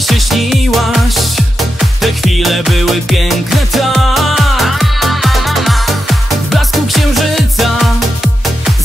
się śniłaś. Te chwile były piękne tak. W blasku księżyca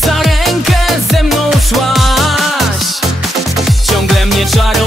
Za rękę ze mną szłaś. Ciągle mnie czarowałaś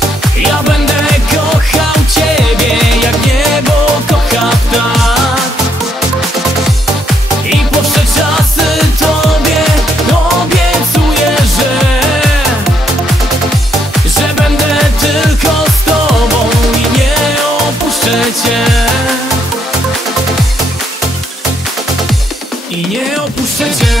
i nie opuszczę cię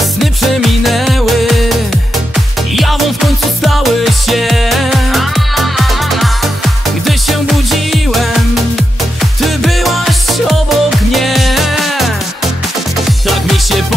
Sny przeminę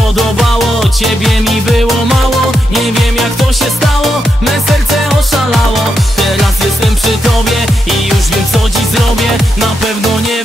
podobało Ciebie mi było mało. Nie wiem jak to się stało Me serce oszalało. Teraz jestem przy Tobie I już wiem co Ci zrobię. Na pewno nie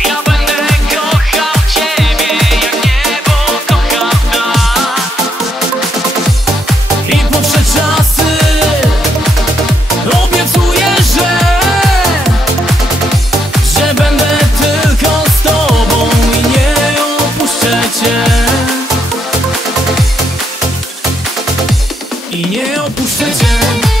不是钱